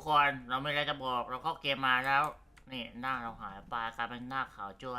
ทุกคนเราไม่ได้จะบอกเราเข้าเกมมาแล้ว นี่หน้าเราหายไปกลายเป็นหน้าขาวจัว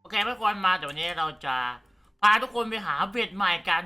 โอเคทุกคนมาแต่วันนี้เราจะพาทุกคนไปหาเบ็ดใหม่กัน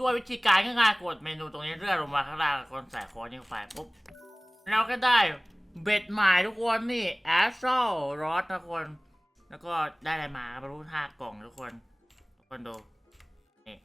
ด้วยวิธีการง่ายๆกดเมนูตรงนี้เลื่อนลงมาข้างล่างคนใส่ค้ดนี้เข้าไปปุ๊บเราก็ได้เบ็ดใหม่ทุกคนนี่แอสโซรอสทุกคน แล้วก็ได้อะไรมาไม่รู้ห้ากล่องทุกคนทุกคนดูนี่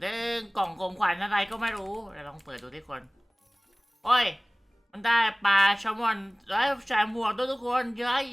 เด้งกล่องของขวัญอะไรก็ไม่รู้เดี๋ยวลองเปิดดูทุกคนโอ้ย มันได้ปลาแซลมอนแล้วใส่หมวกด้วยทุกคนเย้ย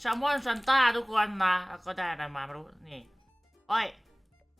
แซลมอนซันต้าทุกคนมาแล้วก็ได้อะไรมาไม่รู้นี่อ้ย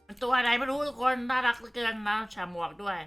มันตัวอะไรไม่รู้ทุกคนน่ารักเหลือเกินนะใส่หมวกด้วย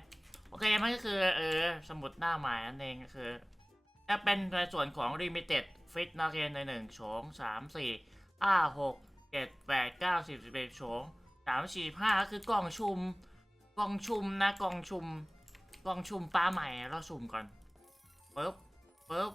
โอเคมันก็คือเออสมุดหน้าใหม่นั่นเองก็คือจะเป็นในส่วนของ limited fit นะเกนในหนึ่งโฉงสามสี่ห้าหกเจ็ดแปดเก้าสิบสิบเอ็ดโฉงสามสี่ห้าก็คือกล่องชุม กล่องชุมนะกล่องชุม กล่องชุมปลาใหม่เราสุ่มก่อน ปึ๊บปึ๊บ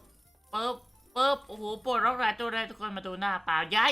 ปึ๊บปึ๊บโอ้โหปวดร้องรายตัวเลยทุกคนมาดูหน้าปลาใหญ่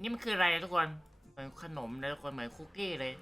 นี่มันคืออะไรทุกคนเหมือนขนมเลยทุกคนเหมือนคุกกี้เลย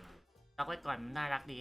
เราไว้ก่อนน่ารักดี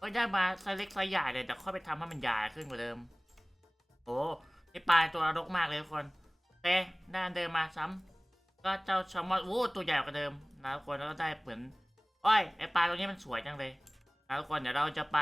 ก็ได้มาไซเล็กไซใหญ่เลยแต่ค่อยไปทำให้มันใหญ่ขึ้นกว่าเดิมโอ้นี่ปลาตัวรกมากเลยทุกคนเต้ด้านเดิมมาซ้ำก็เจ้าแซลมอนโอ้ตัวใหญ่กว่าเดิมนะทุกคนแล้วก็ได้เหมือนอ้ยไอปลาตัวนี้มันสวยจังเลยนะทุกคนเดี๋ยวเราจะไป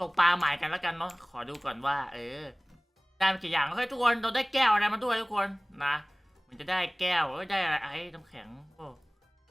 ตกปลาใหม่กันแล้วกันเนาะขอดูก่อนว่า เออ ได้มากี่อย่างเฮ้ยทุกคนเราได้แก้วอะไรมาด้วยทุกคนนะมันจะได้แก้วเอ้ยได้อะไรไอ้น้ำแข็งโอ้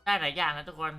ได้หลายอย่างนะทุกคน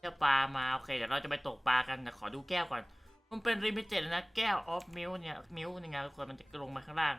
เจ้าปลามาโอเคเดี๋ยวเราจะไปตกปลากันแต่ขอดูแก้วก่อน มันเป็นริมิเต็ดนะแก้วออฟมิลเนี่ยมิลนี่ไงทุกคนมันจะลงมาข้างล่าง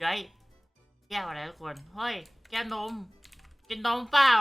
เฮ้ยแก้วอะไรทุกคนเฮ้ยแก้วนม กินนมเปล่า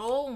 ลุง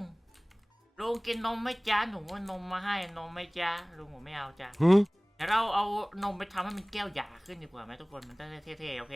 ลุงกินนมไหม่จ้าหนูว่านมมาให้นมไหม่จ้าลุงผมไม่เอาจ้า Huh? เดี๋ยวเราเอานมไปทำให้มันแก้วหยาขึ้นดีกว่าไหมทุกคนมันจะเท่ๆโอเค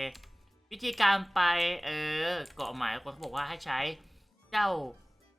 วิธีการไปเออเกาะหมายทุกคนเขาบอกว่าให้ใช้เจ้า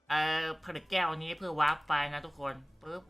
เออผลิตแก้วนี้เพื่อวาร์ปไปนะทุกคนปึ๊บ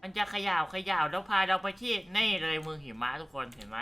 มันจะขย่าวขย่าวแล้วพาเราไปที่นี่เลยเมืองหิมะทุกคนเห็นไหม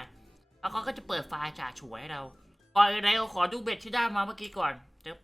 แล้วเขาก็จะเปิดไฟจ่าฉวยให้เราก่อนอะไรเราขอดูเบ็ดที่ได้มาเมื่อกี้ก่อนเจ๊บ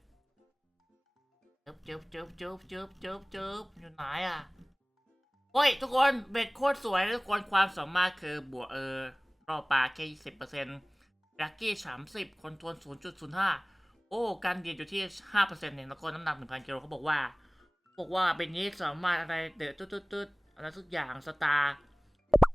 เจ๊บเจ๊บเจ๊บเจ๊บเจ๊บเจ๊บอยู่ไหนอะ เฮ้ย ทุกคนเบ็ดโคตรสวยทุกคนความสามารถคือบวกเออรอบปลาแค่ยี่สิบเปอร์เซ็นต์ลักกี้สามสิบคอนโทรลศูนย์จุดศูนย์ห้าโอ้การเดียดอยู่ที่ห้าเปอร์เซ็นต์เองแล้วก็น้ำหนักหนึ่งพันกิโลเขาบอกว่า บอกว่าเป็นนี้สามารถอะไรเดือะตุ๊ดตุ๊ดตุ๊ดอะไรทุกอย่างสตาร์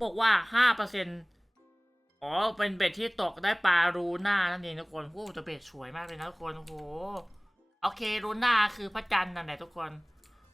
บอกว่าห้าเปอร์เซ็นต์อ๋อเป็นเบ็ดที่ตกได้ปลารูน่านั่นเองทุกคนโอ้แต่เบ็ดสวยมากเลยนะทุกคนโอ้โหโอเครูน่าคือพระจันทร์นั่นแหละทุกคน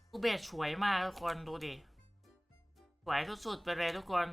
กูเบ็ดสวยมากทุกคนดูดิ สวยสุดๆไปเลยทุกคน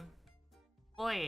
โอ้ย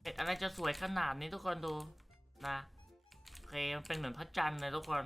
เห็ดอะไรจะสวยขนาดนี้ทุกคนดูนะโอเคมันเป็นเหมือนพระจันทร์เลยทุกคน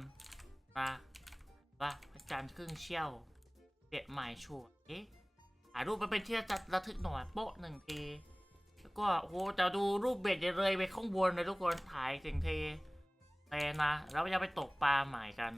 นะว่าพระจันทร์ครึ่งเชี่ยวเด็ดใหม่ชัวร์เอ๊ะถ่ายรูปมาเป็นที่จะระทึกหน่อยโป๊ะหนึ่งทีแล้วก็โอ้โหจะดูรูปเบ็ดเลยไปข้างบนเลยทุกคนถ่ายถึงเทเทนะแล้วจะไปตกปลาใหม่กัน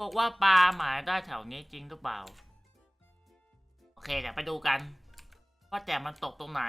บอกว่าปลาหมายได้แถวนี้จริงหรือเปล่า โอเคเดี๋ยวไปดูกัน ว่าแต่มันตกตรงไหน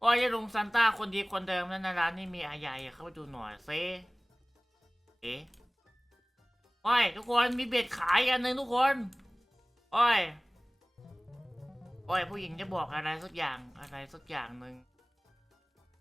โอ้ยลุงซันต้าคนดีคนเดิมนั่นนะร้านนี่มีอะไรอะเข้าไปดูหน่อยเซเอ๊ะโอ้ยทุกคนมีเบ็ดขายกันหนึ่งทุกคนโอ้ยโอ้ยผู้หญิงจะบอกอะไรสักอย่างอะไรสักอย่างหนึ่ง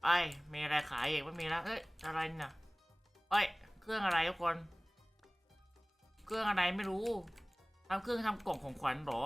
ไอ้มีอะไรขายอีกไม่มีแล้วเอ้ยอะไรน่ะโอ้ยเครื่องอะไรทุกคน เครื่องอะไรไม่รู้ทำเครื่องทำกล่องของขวัญหรอ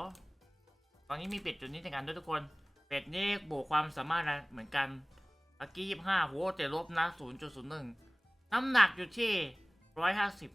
ตอนนี้มีเป็ดจุดนี้ในการด้วยทุกคน เป็ดนี่บวกความสามารถอะเหมือนกันตะกี้ยี่ห้าโหแต่ลบนะศูนย์จุดศูนย์หนึ่งน้ำหนักอยู่ที่ร้อยห้าสิบ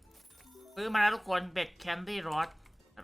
ซื้อมาแล้วทุกคนเบ็ดแคนดี้รอด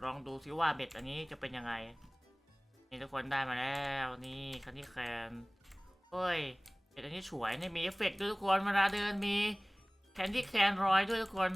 ลองดูซิว่าเบ็ดอันนี้จะเป็นยังไง นี่ทุกคนได้มาแล้วนี่คันนี้แคนเฮ้ยเบ็ดอันนี้สวยนี่มีเอฟเฟกต์ด้วยทุกคนเวลาเดินมีแคนดี้แคนร้อยด้วยทุกคน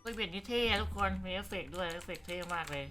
เฮ้ยเบ็ดนี้เท่ทุกคนมีเอฟเฟกต์ด้วยเอฟเฟกต์เท่มากเลย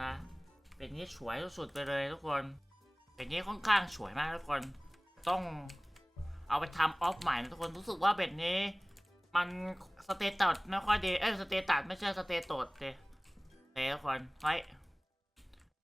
นะ เป็นนี้สวยสุดๆไปเลยทุกคนเป็นนี้ค่อนข้างสวยมากทุกคน ต้องเอาไปทำออฟใหม่นะทุกคนรู้สึกว่าเบ็ดนี้ มันสเตตัสไม่ค่อยดีเอ้ยสเตตัสไม่ใช่สเตตดเลยเฮ้ยทุกคนเฮ้ย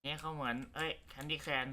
นี่เขาเหมือนเอ้ยแคนดี้แคน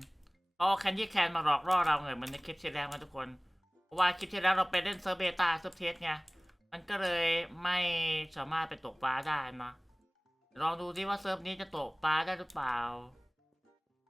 ก็แคนดี้แคนมาหลอกล่อเราเหมือนมันในคลิปที่แล้วนะทุกคนเพราะว่าคลิปที่แล้วเราไปเล่นเซอร์เบต้าเซอร์เทสไงมันก็เลยไม่สามารถไปตกปลาได้นะ ลองดูที่ว่าเซิร์ฟนี้จะตกปลาได้หรือเปล่า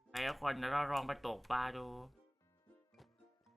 ไปทุกคนเดี๋ยวเราลองไปตกปลาดู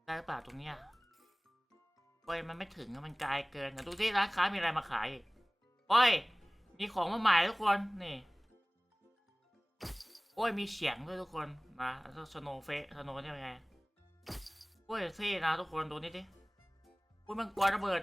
ได้หรือเปล่าตรงเนี้ยโอ้ยมันไม่ถึงมันไกลเกินดูที่ร้านค้ามีอะไรมาขายโอ้ย มีของมาใหม่ทุกคนนี่ โอ้ยมีเสียงด้วยทุกคนมาสโนเฟสโนนี่เป็นไงโอ้ยเท่นะทุกคนดูนี่ดิโอ้ยมันกวาระเบิด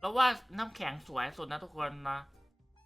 แล้วว่าน้ำแข็งสวยสุดนะทุกคนนะ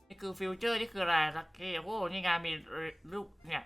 นี่คือฟิวเจอร์นี่คืออะไรลักกี้โอ้นี่ไงมีลูกเนี่ย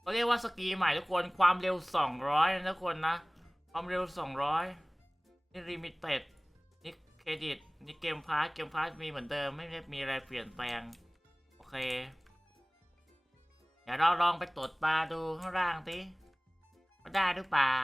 เขาเรียกว่าสกีใหม่ทุกคนความเร็ว 200นะทุกคนนะ ความเร็ว 200 นี่ลิมิเต็ดนี่เครดิตนี่เกมพาร์ทเกมพาร์ทมีเหมือนเดิมไม่ได้มีอะไรเปลี่ยนแปลง โอเค เดี๋ยวเราลองไปตรวจปลาดูข้างล่างสิว่าได้หรือเปล่า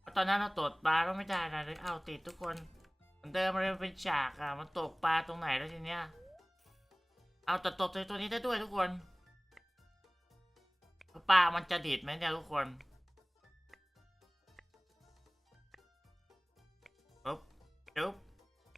เพราะตอนนั้นเราตรวจปลาแล้วไม่ได้นะเลยเอาติดทุกคนเหมือนเดิมมันเป็นฉากอะมันตกปลาตรงไหนแล้วทีเนี้ย เอาแต่ตกตัวนี้ได้ด้วยทุกคนปลามันจะดิดไหมเนี่ยทุกคนปุ๊บจุ๊บ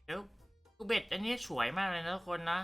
จุ๊บกูเบ็ดอันนี้สวยมากเลยนะทุกคนนะ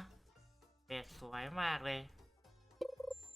เบ็ดสวยมากเลย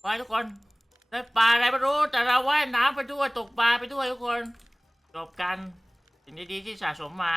ไปทุกคนได้ปลาอะไรไม่รู้แต่เราว่ายน้ำไปด้วยตกปลาไปด้วยทุกคนจบกันสิ่งดีๆที่สะสมมา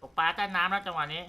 ตกปลาใต้น้ำแล้วจังหวะนี้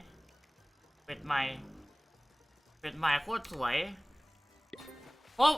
เป็ดใหม่ เป็ดใหม่โคตรสวยโอ้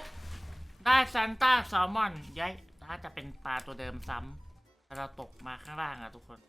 ได้ซันต้าแซลมอนย้ายถ้าจะเป็นปลาตัวเดิมซ้ำแต่เราตกมาข้างล่างอะทุกคน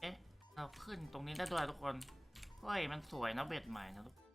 เอ๊ะ เราขึ้นตรงนี้ได้ด้วยทุกคนเฮ้ยมันสวยนะเบ็ดใหม่นะทุกคน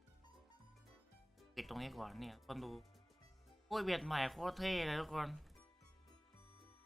ติดตรงนี้ก่อนเนี่ยคนดูโอ้ยเบ็ดใหม่โคตรเท่เลยทุกคน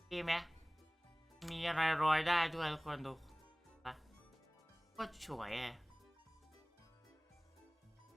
เท่ไหมมีอะไรรอยได้ด้วยทุกคนดูปะโคตรสวยอะ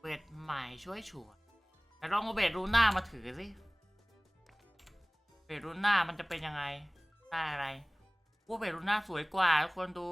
เบ็ดใหม่ช่วยฉวยแต่ลองเอาเบ็ดรูน่ามาถือสิเบ็ดรูน่ามันจะเป็นยังไง ได้อะไรพวกเบ็ดรูน่าสวยกว่าทุกคนดู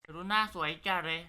เบ็ดรูน่าสวยจัดเลย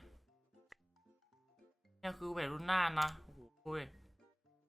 เนี่ยคือเบ็ดรูน่านะโอ้โหคุย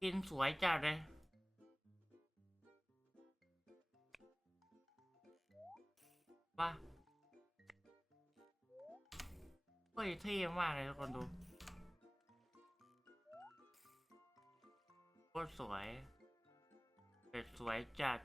กินสวยจัดเลยว่าเฮ้ยเท่มากเลยทุกคนดู โคตรสวย เป็ดสวยจัด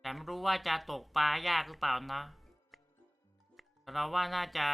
แต่ไม่รู้ว่าจะตกปลายากหรือเปล่านะ เราว่าน่าจะ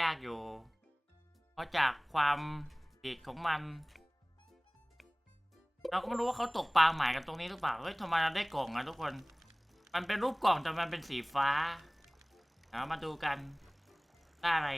ยากอยู่ เพราะจากความดีดของมัน เราก็ไม่รู้ว่าเขาตกปลาหมายกันตรงนี้หรือเปล่า เฮ้ยทำไมเราได้กล่องอะทุกคน มันเป็นรูปกล่องแต่มันเป็นสีฟ้าเอามาดูกันได้อะไร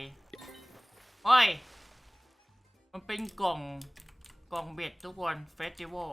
โอ้ย มันเป็นกล่อง กล่องเบ็ดทุกคนเฟสติวัล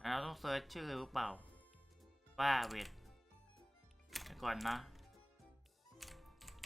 เราต้องเซิร์ชชื่อหรือเปล่าว่าเบ็ดก่อนนะ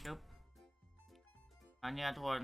จึ๊บอันนี้ทุกคน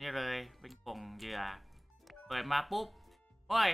นี่เลยเป็นกล่องเหยื่อเปิดมาปุ๊บโอ้ย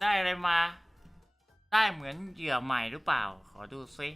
ได้อะไรมา ได้เหมือนเหยื่อใหม่หรือเปล่า ขอดูซิ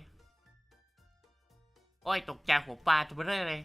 โอ้ยตกใจหัวปลาตัวเบลอเลย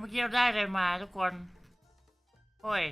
เมื่อกี้เราได้อะไรมาทุกคน โอ้ย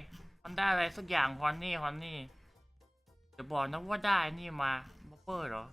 มันได้อะไรสักอย่างฮอนนี่ฮอนนี่เดี๋ยวบอกนะว่าได้นี่มาบัฟเฟอร์เหรอ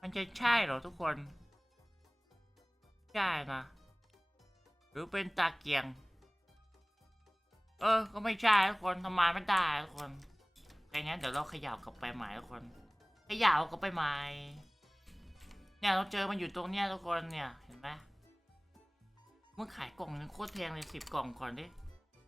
มันจะใช่เหรอทุกคน ใช่นะ หรือเป็นตาเกียง เออ ก็ไม่ใช่ทุกคนทำไมไม่ได้ทุกคนดังนั้นเดี๋ยวเราขย่ากลับไปใหม่ทุกคน ขย่ากลับไปใหม่ เนี่ยเราเจอมันอยู่ตรงเนี้ยทุกคนเนี่ย เห็นไหมมึงขายกล่องนึงโคตรแพงเลยสิบกล่องก่อนดิ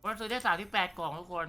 วันซื้อได้สามที่แปดกล่องทุกคน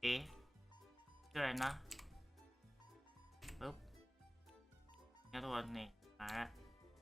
เอ๊ะชื่ออะไรนะปึ๊บเนี่ยทุกคนนี่มาแล้ว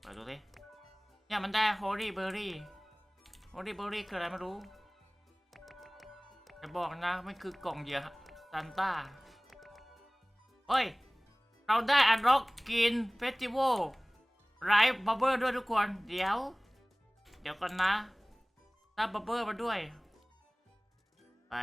เปิดดูสิเนี่ยมันได้ Holy Berry Holy Berry คืออะไรไม่รู้จะบอกนะมันคือกล่องเหยื่อซันต้าเฮ้ย เราได้อันล็อกกินเฟสติวัลไรบับเบิลด้วยทุกคน เดี๋ยว เดี๋ยวก่อนนะได้บับเบิลมาด้วย ไป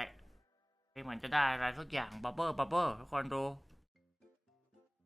เหมือนจะได้อะไรสักอย่างบับเบิลบับเบิลทุกคนดู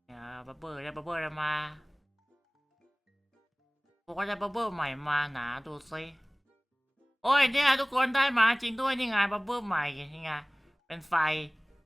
เนี่ยบับเบิลได้บับเบิลอะไรมาบอกว่าได้บับเบิลใหม่มาหนาดูซิโอ้ยเนี่ยทุกคนได้มาจริงด้วยนี่ไงบับเบิลใหม่นี่ไงเป็นไฟ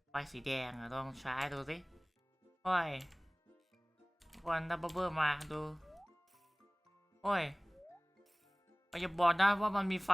ไฟสีแดงอะต้องใช้ดูสิโอ้ยทุกคนได้บับเบิลมาดู โอ้ยอย่าบอกนะว่ามันมีไฟ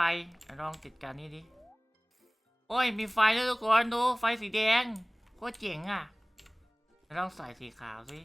ลองติดกันนี่ดิ โอ้ย มีไฟด้วยทุกคนดู ไฟสีแดง โคตรเจ๋งอะเราต้องใส่สีขาวสิ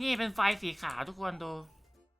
นี่เป็นไฟสีขาวทุกคนดู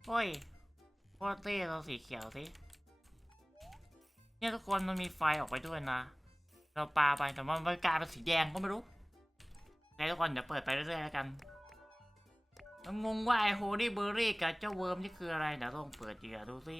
โอ้ยโคก็เต้เราสีเขียวสิ เนี่ยทุกคนมันมีไฟออกไปด้วยนะ เราปาไปแต่ว่ามันกลายเป็นสีแดงก็ไม่รู้ไหนทุกคนเดี๋ยวเปิดไปเรื่อยๆแล้วกันมันงงว่าไอโฮลี่เบอร์รี่กับเจ้าเวิร์มนี่คืออะไรเดี๋ยวลองเปิดดีกว่าดูสิ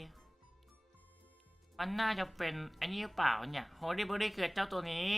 มันน่าจะเป็นไอันนี้หรือเปล่าเนี่ยโฮลี่เบอรี่คือเจ้าตัวนี้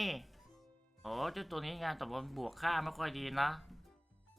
โอ้เจ้าตัวนี้งานต่มันบวกค่าไม่ค่อยดีนะ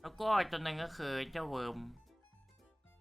แล้วก็อีกตัวหนึ่งก็คือเจ้าเวิร์ม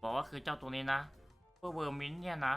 บอกว่าคือเจ้าตัวนี้นะเฟอร์เวิร์มมินเนี่ยนะ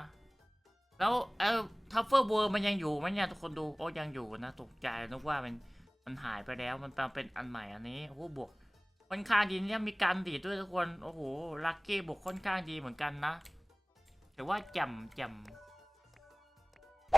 แล้วเออทัฟเฟอร์เวิร์มมันยังอยู่ไหมเนี่ยทุกคนดูโอ้ยังอยู่นะตกใจนึกว่ามันมันหายไปแล้วมันมาเป็นอันใหม่อันนี้โอ้บวกค่อนข้างดีเนี่ยมีการดีดด้วยทุกคนโอ้โหลัคกี้บวกค่อนข้างดีเหมือนกันนะแต่ว่าจำจำ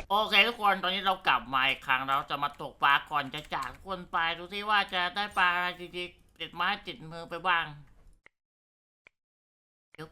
โอเคทุกคนตอนนี้เรากลับมาอีกครั้งเราจะมาตกปลาก่อนจะจากคนไปดูซิว่าจะได้ปลาอะไรดีๆติดไม้ติดมือไปบ้างจุ๊บ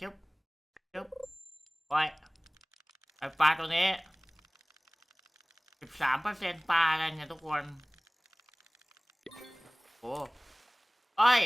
จุ๊บจุ๊บไว้ไอปลาตัวนี้สิบสามเปอร์เซ็นปลาอะไรเนี่ยทุกคนโอ้เอ้ย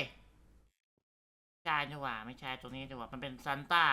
ใช่นี่หว่าไม่ใช่ตัวนี้ดีกว่ามันเป็นซันต้า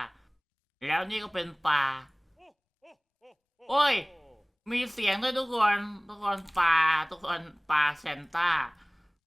แล้วนี่ก็เป็นปลา โอ้ย มีเสียงด้วยทุกคน ทุกคนปลาทุกคนปลาแซนต้า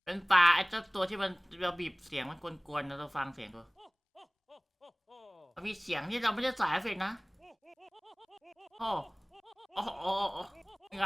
เป็นปลาไอ้เจ้าตัวที่มันเราบีบเสียงมันกวนๆนะเราฟังเสียงดูมันมีเสียงที่เราไม่ได้สายเฟกนะ โอ้โอ้โอ้โอ้นี่ไง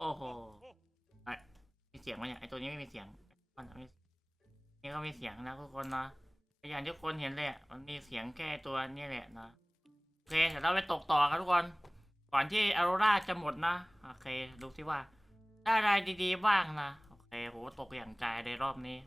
โอ้โหไอมีเสียงมั้ยเนี่ยไอตัวนี้ไม่มีเสียงมันไม่นี่ก็มีเสียงนะทุกคนนะอย่างที่คนเห็นเลยอะมันมีเสียงแค่ตัวนี้แหละนะ เคเดี๋ยวเราไปตกต่อครับทุกคน ก่อนที่ออโรราจะหมดนะ โอเค ดูที่ว่า ได้อะไรดีๆบ้างนะ โอเคโหตกอย่างใจในรอบนี้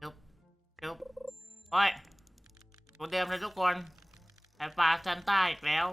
จุ๊บจุ๊บโอ้ยตัวเดิมเลยทุกคนไอปลาซันต้าอีกแล้ว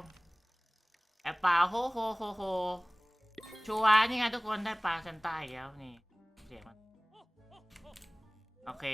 ไอปลาโฮโฮโฮโฮชัวร์นี่ไงทุกคนได้ปลาซันต้าอีกแล้วนี่เสียงมันโอเค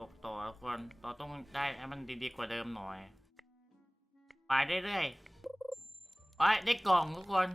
ตกต่อทุกคนเราต้องได้ให้มันดีๆกว่าเดิมหน่อย ไปเรื่อยๆไปได้กล่องทุกคน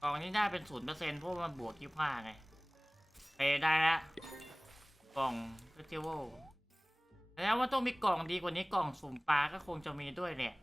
กล่องนี้ได้เป็นศูนย์เปอร์เซ็นต์เพราะมันบวกยี่ห้าไงเอได้แล้วกล่องเฟสติวัลแล้วว่าต้องมีกล่องดีกว่านี้กล่องสุ่มปลาก็คงจะมีด้วยแหละ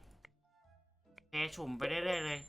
เทสุ่มไปเรื่อยๆเลย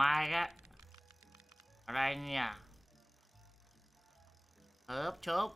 มาแล้อะไรเนี่ยเฮิบชบ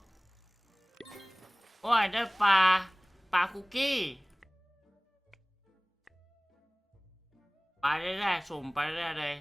โอ้ยได้ปลาปลาคุกกี้ ปเรื่อยๆสุ่มไปเรื่อยๆเลย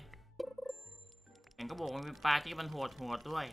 เห็นก็บอกว่ามีปลาที่มันโหดโหดด้วย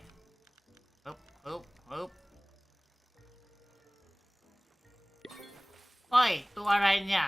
ฮึบฮึบฮึบเฮ้ย ตัวอะไรเนี่ย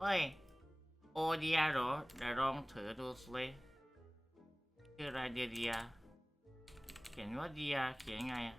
เฮ้ย โอเดียเหรอเดี๋ยวลองถือดูสิชื่ออะไรเดียเดีย เขียนว่าเดีย เขียนไงอะ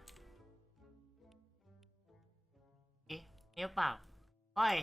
เอ๊ะนี่เปล่าเฮ้ย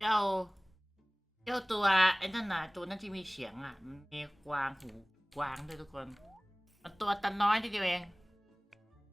เจ้า เจ้าตัวไอ้นั่นน่ะตัวนั้นที่มีเสียงอะมันมีกวางหูกวางด้วยทุกคน มันตัวตันน้อยทีเดียวเอง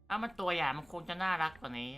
ถ้ามันตัวใหญ่มันคงจะน่ารักกว่านี้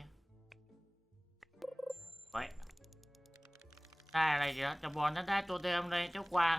เฮ้ยได้อะไรเดี๋ยวจะบอกนะได้ตัวเดิมเลยเจ้ากวาง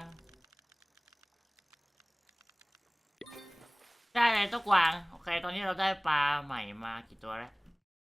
ได้เลยเจ้ากวางโอเค ตอนนี้เราได้ปลาใหม่มากี่ตัวแล้ว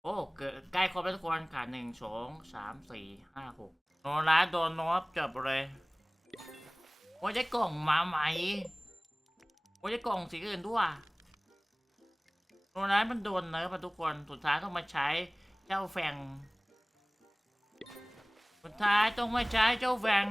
โอ้เกิดใกล้ครบแล้วทุกคนขาดหนึ่งสองสามสี่ห้าหก โนราโดนนอบจับเลยโอ้ยได้กล่องมาใหม่โอ้ยได้กล่องสีอื่นด้วยโนรามันโดนเนิร์ฟอะทุกคนสุดท้ายต้องมาใช้เจ้าแฟงสุดท้ายต้องมาใช้เจ้าแฟง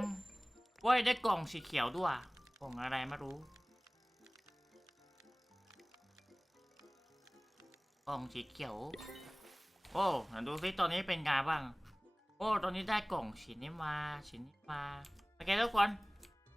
ว้ยได้กล่องสีเขียวด้วยกล่องอะไรไม่รู้กล่องสีเขียว โอ้หนดูซิตอนนี้เป็นไงบ้าง โอ้ ตอนนี้ได้กล่องชิ้นนี้มา ชิ้นนี้มา โอเคทุกคน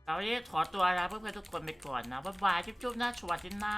เราจะขอตัวลาเพื่อนๆทุกคนไปก่อนนะ บ๊ายบาย จุ๊บๆนะสวัสดีนะ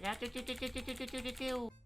แล้วจุ๊บๆๆๆๆๆๆ